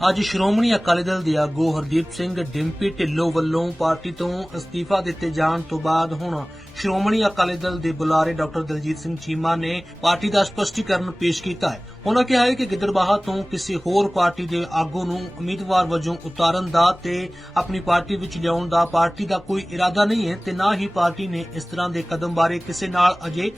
ਅੱਜ ਸ਼੍ਰੋਮਣੀ ਅਕਾਲੀ ਦਲ ਦੇ ਆਗੂ ਹਰਦੀਪ ਸਿੰਘ, ਡਿੰਪੀ ਢਿੱਲੋਂ ਵੱਲੋਂ ਪਾਰਟੀ ਤੋਂ ਅਸਤੀਫਾ ਦਿੱਤੇ ਜਾਣ ਤੋਂ ਬਾਅਦ ਹੁਣ ਸ਼੍ਰੋਮਣੀ ਅਕਾਲੀ ਦਲ ਦੇ ਬੁਲਾਰੇ ਡਾਕਟਰ ਦਲਜੀਤ ਸਿੰਘ ਚੀਮਾ ਨੇ ਪਾਰਟੀ ਦਾ ਸਪਸ਼ਟੀਕਰਨ ਪੇਸ਼ ਕੀਤਾ ਹੈ। ਉਹਨਾਂ ਕਿਹਾ ਹੈ ਕਿ ਗਿੱਦੜਬਾਹਾ ਤੋਂ ਕਿਸੇ ਹੋਰ ਪਾਰਟੀ ਦੇ ਆਗੂ ਨੂੰ ਉਮੀਦਵਾਰ ਵਜੋਂ ਉਤਾਰਨ ਦਾ ਤੇ ਆਪਣੀ ਪਾਰਟੀ ਵਿੱਚ ਲਿਆਉਣ ਦਾ ਪਾਰਟੀ ਦਾ ਕੋਈ ਇਰਾਦਾ ਨਹੀਂ ਹੈ ਤੇ ਨਾ ਹੀ ਪਾਰਟੀ ਨੇ ਇਸ ਤਰ੍ਹਾਂ ਦੇ ਕਦਮ ਬਾਰੇ ਕਿਸੇ ਨਾਲ ਅਜੇ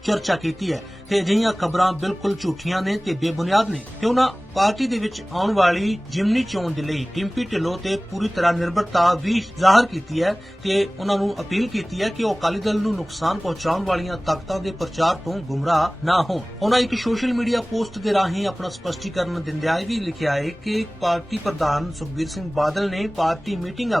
ਚਰਚਾ ਕੀਤੀ ਹੈ। ਤੇ ਅਜਿਹੀਆਂ ਖਬਰਾਂ ਬਿਲਕੁਲ ਝੂਠੀਆਂ ਨੇ ਤੇ ਬੇਬੁਨਿਆਦ ਨੇ ਤੇ ਉਹਨਾਂ ਪਾਰਟੀ ਦੇ ਵਿੱਚ ਆਉਣ ਵਾਲੀ ਜਿਮਨੀ ਚੋਣ ਦੇ ਲਈ ਡਿੰਪੀ ਢਿੱਲੋਂ ਤੇ ਪੂਰੀ ਤਰ੍ਹਾਂ ਨਿਰਭਰਤਾ ਵੀ ਜ਼ਾਹਰ ਕੀਤੀ ਹੈ ਤੇ ਉਹਨਾਂ ਨੂੰ ਅਪੀਲ ਕੀਤੀ ਹੈ ਕਿ ਉਹ ਅਕਾਲੀ ਦਲ ਨੂੰ ਨੁਕਸਾਨ ਪਹੁੰਚਾਉਣ ਵਾਲੀਆਂ ਤਾਕਤਾਂ ਦੇ ਪ੍ਰਚਾਰ ਤੋਂ ਗੁੰਮਰਾਹ ਨਾ ਹੋਣ। ਉਹਨਾਂ ਇੱਕ ਸੋਸ਼ਲ ਮੀਡੀਆ ਪੋਸਟ ਦੇ ਰਾਹੀਂ ਆਪਣਾ ਸਪਸ਼ਟੀਕਰਨ ਦਿੰਦਿਆਂ ਵੀ ਲਿਖਿਆ ਹੈ ਕਿ ਪਾਰਟੀ ਪ੍ਰਧਾਨ ਸੁਖਬੀਰ ਸਿੰਘ ਬਾਦਲ ਨੇ ਪਾਰਟੀ ਮੀਟਿੰਗਾਂ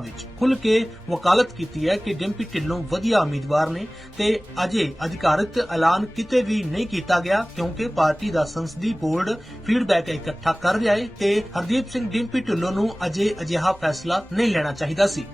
ਵਿੱਚ ਖੁੱਲ ਕੇ ਵਕਾਲਤ ਕੀਤੀ ਹੈ ਕਿ ਡਿੰਪੀ ਢਿੱਲੋਂ ਵਧੀਆ ਉਮੀਦਵਾਰ ਨੇ ਤੇ ਅਜੇ ਅਧਿਕਾਰਤ ਐਲਾਨ ਕਿਤੇ ਵੀ ਨਹੀਂ ਕੀਤਾ ਗਿਆ ਕਿਉਂਕਿ ਪਾਰਟੀ ਦਾ ਸੰਸਦੀ ਬੋਰਡ ਫੀਡਬੈਕ ਇਕੱਠਾ ਕਰ ਰਿਹਾ ਹੈ ਤੇ ਹਰਦੀਪ ਸਿੰਘ ਡਿੰਪੀ ਢਿੱਲੋਂ ਨੂੰ ਅਜੇ ਅਜਿਹਾ ਫੈਸਲਾ ਨਹੀਂ ਲੈਣਾ ਚਾਹੀਦਾ ਸੀ।